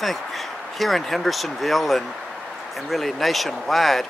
think here in Hendersonville and, and really nationwide,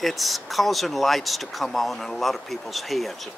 it's causing lights to come on in a lot of people's heads.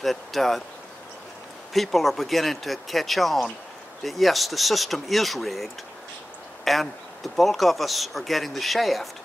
That uh, people are beginning to catch on that yes, the system is rigged, and the bulk of us are getting the shaft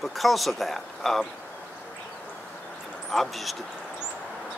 because of that. Um, obviously,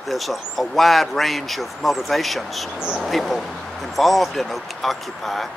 there's a, a, wide range of motivations people involved in Occupy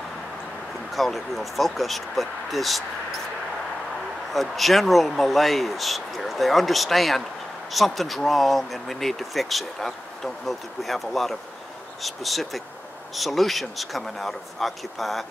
call it real focused, but there's a general malaise here. They understand something's wrong and we need to fix it. I don't know that we have a lot of specific solutions coming out of Occupy,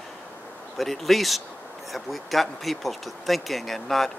but at least have we gotten people to thinking and not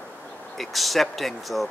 accepting the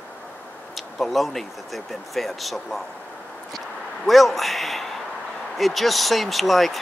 baloney that they've been fed so long. Well, it just seems like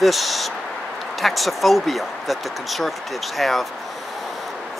this taxophobia that the conservatives have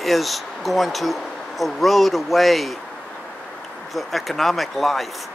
is going to erode away the economic life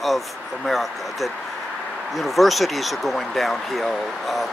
of America, that universities are going downhill, uh,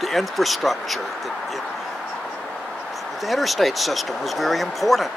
the infrastructure, that it, the interstate system was very important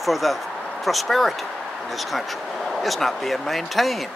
for the prosperity in this country. It's not being maintained.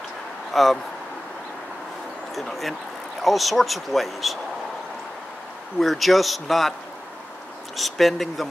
Um, you know, in all sorts of ways we're just not spending the